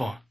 for.